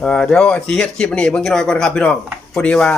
เอ่อเดี๋ยวสีเฮ็ดคลิปอันนี้เบิ่งกันหน่อยก่อนครับพี่น้องพอดีว่า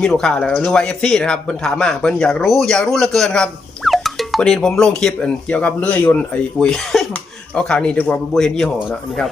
มีลูกค้าแล้วหรือว่า FC นะครับเพิ่นถามมาเพิ่นอยากรู้อยากรู้เหลือเกินครับพอดีผมลงคลิปอันเกี่ยวกับเรือยยนต์ไอ้อุ้ย เอาขางนี้ดีกว่าบ่เห็นยี่ห้อเนาะนี่ครับ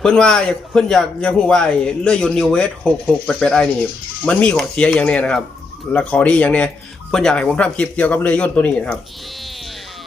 เพิ่นว่าอยากเพิ่นอยากอยากรู้ว่าไอ้เรือยยนต์ New Wave 6688i นี่มันมีข้อเสียอย่างแน่นะครับและข้อดีอย่างแน่เพิ่นอยากให้ผมทำคลิปเกี่ยวกับเรือยนต์ตัวนี้นะครับ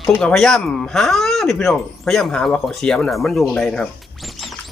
ผมก็พยายามหาดิพี่น้องพยายามหาว่าข้อเสียมันน่ะมันอยู่ตรงใดนะครับ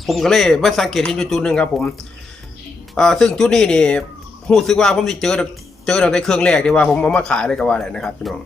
ผมก็เลยมาสังเกตเห็นอยู่จุดหนึ่งครับผมอ่าซึ่งจุดนี้นี่รู้สึกว่าผมสิเจอเจอตั้งแต่เครื่องแรกที่ว่าผมเอามาขายเลยก็ว่าได้นะครับพี่น้อง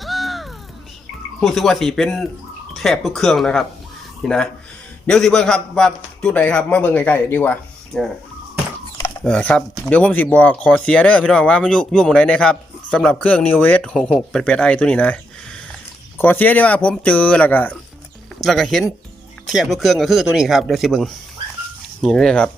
รู้สึกว่าสีเป็นแทบทุกเครื่องนะครับนี่นะเดี๋ยวสิเบิ่งครับว่าจุดไหนครับมาเบิ่งใกล้ๆดีกว่าอ่าอ่าครับเดี๋ยวผมสิบอกขอเสียเด้อพี่น้องว่ามันยู่อยู่หมองไหนนะครับสำหรับเครื่อง New Wave 6688i ตัวนี้นะขอเสียที่ว่าผมเจอแล้วก็แล้วก็เห็นเทียบทุกเครื่องก็คือตัวนี้ครับเดี๋ยวสิเบิ่ง นี่เลยครับ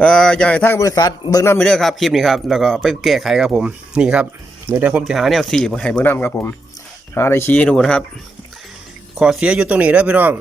เอ่ออยากให้ทางบริษัทเบิ่งน้ำไปเรื่อยครับคลิปนี้ครับแล้วก็ไปแก้ไขครับผมนี่ครับเดี๋ยวเดี๋ยวผมจะหาแนวสี่ให้เบิ่งน้ำครับผม หาอะไรชี้ห้ดูนะครับ ขอเสียอยู่ตรงนี้เด้อพี่น้อง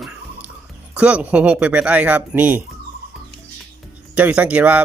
เครื่อง6 6 8 8 i ครับ นี่จ้าอีสังเกตว่า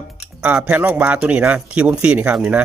อ่าแผ่นรองบาร์ตัวนี้นะที่ผมซีนี่ครับนี่นะ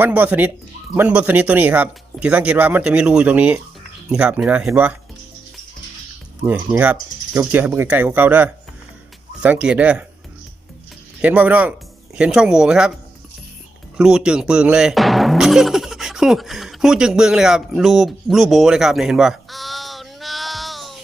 มันบอสนิทมันบอสนิทตัวนี้ครับที่สังเกตว่ามันจะมีรูอยู่ตรงนี้นี่ครับนี่นะเห็นปะนี่นี่ครับยกเจียให้เบิ่งใกล้ๆกว่าเก่าเด้อ สังเกตเด้อเห็นป่พี่น้อง เห็นช่องโหว่ไหมครับ รูจึงปลืองเลยหูจึงเปลืองเลยครับ รูรูโบเลยครับเนี่ยเห็นป่ะ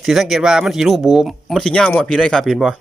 สีสังเกตว่ามันสีรูโบมันสีย่าหมดพี่เลยครับเห็นป่ะ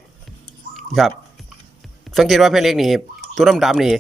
ครับ สังเกตว่าแผ่นเล็กนี่ตัวดำๆนี่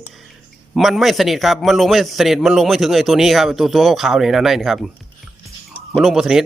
มันไม่สนิทครับ มันลงไม่สนิทมันลงไม่ถึงไอ้ตัวนี้ครับตัวตัวขาวๆเนี่ยนะนั่นครับ มันลงบนสนิท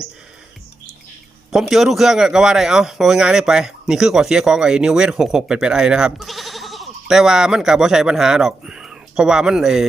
ผมเจอทุกเครื่องก็ว่าได้เอาเอาง่ายๆเลยไป นี่คือข้อเสียของไอ้ New Wave 6688i นะครับ แต่ว่ามันกับบ่ใช่ปัญหาดอก เพราะว่ามันเออ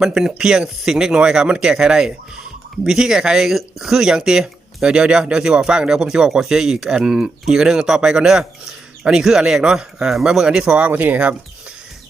มันเป็นเพียงสิ่งเล็กน้อยครับ มันแก้ไขได้ วิธีแก้ไขคืออย่างตีเดี๋ยวเดี๋ยวเดี๋ยวเดี๋ยวสิบอกฟังเดี๋ยวผมสิบอกข้อเสียอีกอันอีกอันหนึงต่อไปก่อนเด้ออันนี้คืออันแรกเนาะอ่ามาเบิ่งอันที่สองมาที่นี่ครับ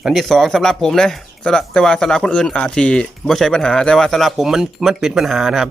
อันที่สองสำหรับผมนะสำหรับแต่ว่าสำหรับคนอื่นอาจสิบ่ใช่ปัญหา แต่ว่าสำหรับผมมันมันเป็นปัญหานะครับ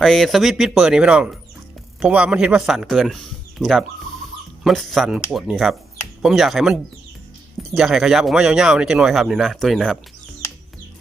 ไอ้สวิตช์ปิดเปิดนี่พี่น้อง ผมว่ามันเห็นว่าสั่นเกินนี่ครับ มันสั่นปวดนี่ครับ ผมอยากให้มันอยากให้ขยับออกมายาวๆนี่จังหน่อยครับนี่นะตัวนี้นะครับ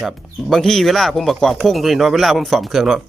ครับบางทีเวลาผมประกอบโค้งตัวนี้เนาะเวลาผมสอมเครื่องเนาะ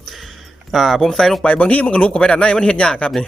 อ่าผมใส่ลงไปบางทีมันก็ลุกเข้าไปด้านในมันเห็นยากครับนี่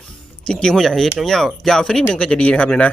จริงๆผมอยากให้เห็นยาวๆยาวสักนิดนึงก็จะดีนะครับนี่นะ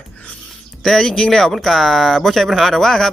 แต่จริงๆแล้วมันก็บ่ใช่ปัญหาแต่ว่าครับ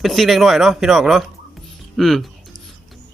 เป็นสิ่งเล็กน้อยเนาะพี่น้องเนาะอืม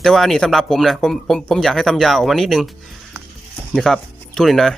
แต่ว่านี่สำหรับผมนะผมผมผมอยากให้ทำยาวออกมานิดนึงนี่ครับ ทุกนี่นะ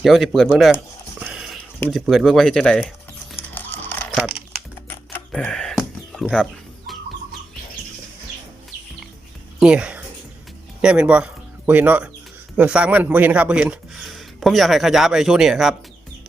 เดี๋ยวสิเปิดเบื้องเด้อผมสิเปิดเบื้องไว้ให้จังไดครับนี่ครับ นี่เนี่ยเห็นบ่บ่เห็นเนาะสร้างมันบ่เห็นครับบ่เห็น ผมอยากให้ขยับไอ้ชุดนี่ครับ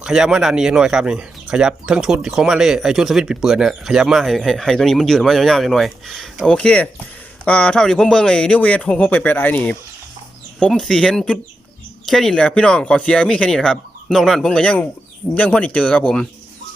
ขยับมาด้านนี้หน่อยครับนี่ขยับทั้งชุดของมันเลยไอ้ชุดสวิตช์ปิดเปิดเนี่ยขยับมาให้ให้ให้ตัวนี้มันยืดออกมายาวๆหน่อยโอเคอ่าเท่าที่ผมเบิ่งไอ้นิวเวท6688ไอนี่ ผมสีเห็นจุดแค่นี้แหละพี่น้องขอเสียมีแค่นี้แหละครับนอกนั้นผมก็ยังยังพอได้เจอครับผม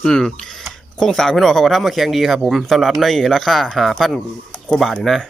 อืมโครงสร้างพี่น้องเขาก็ทำมาแข็งดีครับ ผมสำหรับในราคาหาพันกว่าบาทนี่นะ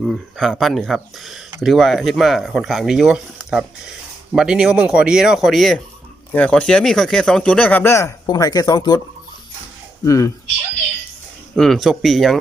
อืมหาพันนี่ครับถือว่าเฮ็ดมาค่อนข้างดีอยู่ครับบัดนี้นี่ว่าเบิ่งขอดีเนาะขอดีเนี่ยขอเสียมีแค่สองจุดเด้อครับเด้อผมให้แค่สองจุด อืม อืมโชคปียัง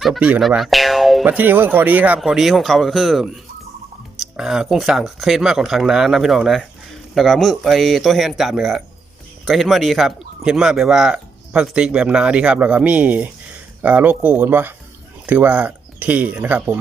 โชคปีพนนะบ้าบัดที่นี่เบิ่งขอดีครับ ขอดีของเขาก็คือ อ่ากุ้งสั่งเคล็ดมากของทางน้านะพี่น้องนะ แล้วก็มือไอตัวแฮนด์จับเนี่ยก็เห็นมาดีครับ เห็นมาแบบว่าพลาสติกแบบหนาดีครับ แล้วก็มีอ่าโลโก้เห็นปะถือว่าที่นะครับผม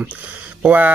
เพราะว่า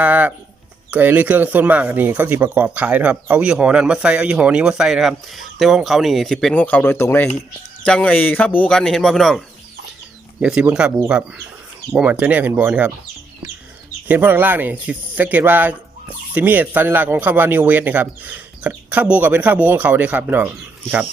ไอ้เรื่องเครื่องส่วนมากนี่เขาสิประกอบขายนะครับ เอายี่ห้อนั้นมาใส่ เอายี่ห้อนี้มาใส่นะครับ แต่ว่าของเขานี่สิเป็นของเขาโดยตรงเลย จังไอ้ข้าบูกันนี่เห็นบ่พี่น้อง เดี๋ยวสีเบนข้าบูครับบ่มันจะแนบเห็นบ่นี่ครับ เห็นพอล่างๆนี่สังเกตว่า สิมีสัญลักษณ์ของคำว่า New w e s t นะครับค่าบูก็เป็นค่าบูของเขาเลยครับพี่น้องครับ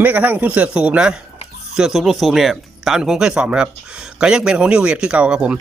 แม้กระทั่งชุดเสือสูบนะ เสือสูบลูกสูบเนี่ยตามที่ผมเคยสอบนะครับ ก็ยังเป็นของ New w e s t คือเก่าครับผม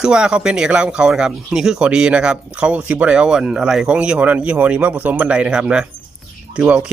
คือว่าเขาเป็นเอกลักษณ์ของเขานะครับ นี่คือข้อดีนะครับ เขาสิบได้เอาอันอะไรของยี่ห้อนั้นยี่ห้อนี้มาผสมบันไดนะครับนะถือว่าโอเค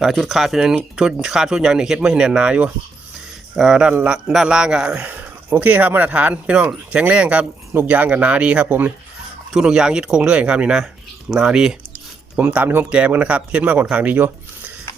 อชุดคาดชุดนี้ชุดคาชุดยางนี่เฮ็ดไม่แน่นหนาอยู่ด้านละด้านล่างอะโอเคครับมาตรฐานพี่น้องแข็งแรงครับลูกยางกับนาดีครับผมนี่ ชุดลูกยางยึดโครงด้วยครับนี่นะนาดี ผมตามที่ผมแกะเบ้างนะครับเทียนมากค่อนข้างดีอยู่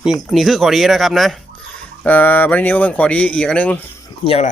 นี่นี่คือข้อดีนะครับนะเอ่อวันนี้ว่าเบิ่งขอดีอีกอันหนึงอย่างไร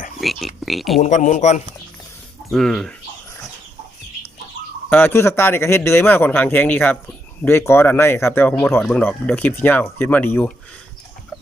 หมุนก่อนหมุนก่อนอืมเอ่อชุดสตาร์นี่ก็เฮ็ดเดือยมากค่อนข้างแข็งดีครับเดือยกอด้านในครับแต่ว่าผมบ่ถอดเบิ่งดอกเดี๋ยวคลิปสิยาวคิดมาดีอยู่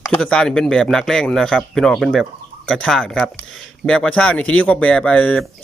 ชุดสตาร์นี่เป็นแบบนักแรงนะครับพี่น้องเป็นแบบ กระชากนะครับ แบบกระชากนี่ทีนี้ก็แบบไอ้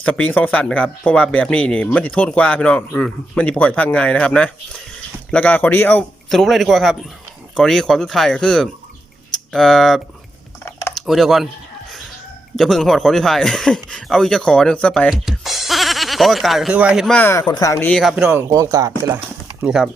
สปริงสองสั้นนะครับ เพราะว่าแบบนี้นี่มันสิทนกว่าพี่น้องอืมมันสิบ่ค่อยพังง่ายนะครับนะ แล้วก็ขอดีเอาสรุปเลยดีกว่าครับขอดีขอสุดท้ายก็คือเอ่อโอเดี๋ยวก่อนจะพิ่งหอดขอสุดท้าย เอาอีกจะขอนึงซะไปกองอากาศก็ถือว่าเห็นมาค่อนข้างดีครับพี่น้องกองอากาศเป็นไรนี่ครับ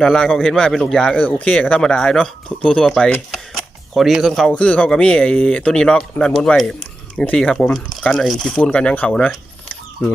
ด้านล่างเขาเห็นมาเป็นลูกยางเออโอเคก็ธรรมดาเนาะทั่วทั่วๆไป ข้อดีของเขาคือเขาก็มีไอ้ตัวนี้ล็อกด้านบนไว้ยังสี่ครับผมกันไอ้ขี้ฝุ่นกันยังเขานะ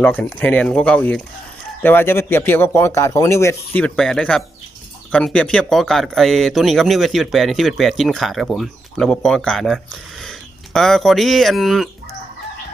ล็อกให้แน่นกว่าเก่าอีก แต่ว่าจะไปเปรียบเทียบกับกองอากาศของนิเวศที่แปดนะครับกันเปรียบเทียบกองอากาศไอ้ตัวนี้กับนิเวศที่แปดนี่ที่แปดกินขาดครับผม ระบบกองอากาศนะเอ่อขอดีอัน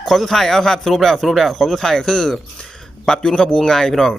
ขอสุดท้ายเอาครับสรุปแล้วสรุปแล้วขอสุดท้ายก็คือ ปรับจุนขบูง่ายพี่น้อง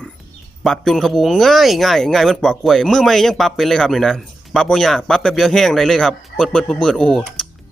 ปรับจุนขบูง่ายง่ายง่ายมือนปอกกล้วยมือไม่ยังปรับเป็นเลยครับนี่นะ ปรับบ่ยากปรับแป๊บเดียวแห้งได้เลยครับเปิดเปิดเปิดโอ้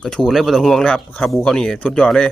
กระฉูเลยบ่ต้องห่วงนะครับขบูเขานี่สุดยอดเลย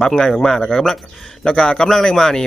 ปรับง่ายมากๆแล้วก็กำลังแล้วก็กำลังแรงมานี่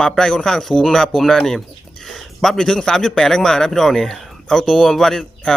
ปรับได้ค่อนข้างสูงนะครับ ผมนะนี่ปรับได้ถึง 3.8 แรงม้านะพี่น้องนี่เอาตัววัด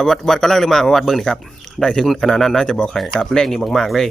วัดวัดกำลังแรงมามาวัดเบิ้งนี่ครับได้ถึงขนาดนั้นนะจะบอกให้ครับแรงนี่มากๆเลย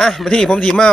อะมาที่ผมทีมา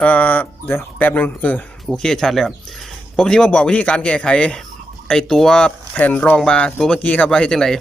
เอ่อเดี๋ยวแป๊บหนึงเออโอเคชัดแล้วผมทีมาบอกวิธีการแก้ไขไอตัวแผ่นรองบาร์ตัวเมื่อกี้ครับว่าเฮ็ดจังไดเ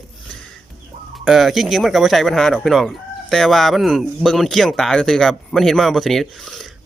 อ่อจริงๆมันก็บ่ใช่ปัญหาดอกพี่น้อง แต่ว่ามันเบิ่งมันเคี่ยงตาซื่อๆครับ มันเห็นมาบ่สนิท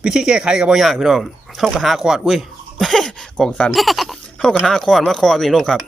วิธีแก้ไขก็บ่ยากพี่น้องเฮาก็หาคอดอุ้ยกล่องสันเฮาก็หาคอดมาคอตัวนี้ลงครับ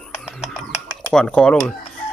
คอดคอลง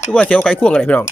หรือว่าเสียวไขควงอะไรพี่น้อง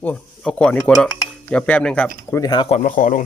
โอ้เอาคอดนี่กว่าเนาะเดี๋ยวแป๊บหนึงครับคุณสิหาคอดมาคอลง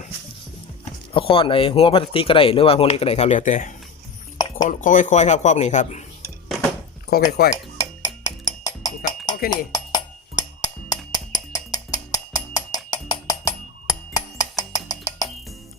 เอาคอดในหัวพลาสติกก็ได้หรือว่าหัวนี้ก็ได้ครับแล้วแต่คอคอค่อยๆครับครอบนี่ครับคอค่อยๆนี่ครับคอแค่นี้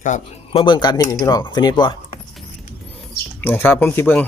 ครับมาเบิ่งกันที่นี่พี่น้องสนิทป่ะนะครับผมสิเบิ่ง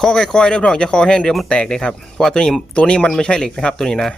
ข้อค่อยๆเด้อพี่น้องจะคอแห้งเดี๋ยวมันแตกเลยครับเพราะว่าตัวนี้ตัวนี้มันไม่ใช่เหล็กนะครับ ตัวนี้นะ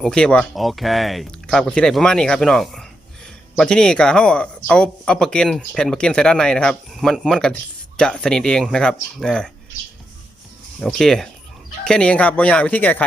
โอเคป่ะ Okay. ครับก็สิได้ประมาณนี้ครับพี่น้องวันที่นี่ก็เฮาเอาเอาปากเกนแผ่นปากเกนใส่ด้านในนะครับ มันมันก็จะสนิทเองนะครับอ่าโอเค แค่นี้เองครับบางอย่างวิธีแก้ไข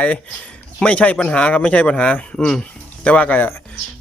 ไม่ใช่ปัญหาครับไม่ใช่ปัญหา อืม แต่ว่าก็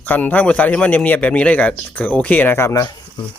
คันทางบริษัทที่มันเนียบๆแบบนี้เลยก็ก็โอเคนะครับนะอืม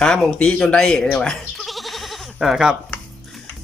หามงตีจนได้เอกเนี่ยวะอ่าครับ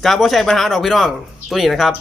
การบ่ใช่ปัญหาดอกพี่น้อง ตัวนี้นะครับ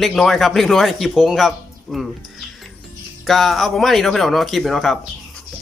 เล็กน้อยครับเล็กน้อยกี่พงครับ อืมก็เอาประมาณนี้เนาะพี่น้องเนาะคลิปเนาะครับ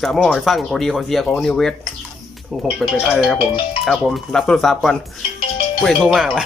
กับมอให้ฟังขอดีขอเสียของนิวเวสหกหกเป็นเป็นอะไรครับผมครับผมรับโทรศัพท์ก่อนผู้ใดโทรมากวะ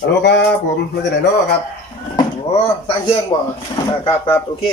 ฮัลโหลครับผมมาจากไหนเนาะครับ โอ้สร้างเครื่องบ่อ่าครับครับโอเค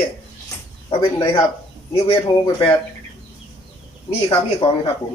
เอาเป็นไหนครับ นิเวศหกเป็นแปดมีครับมีของครับ ผม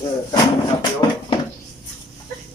เออครับครับเดี๋ยว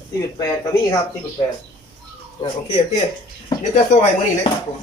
ที่เป็นแปดก็มีครับที่เป็นแปดเออโอเคโอเคเดี๋ยวจะส่งให้มือนี้เลยครับผม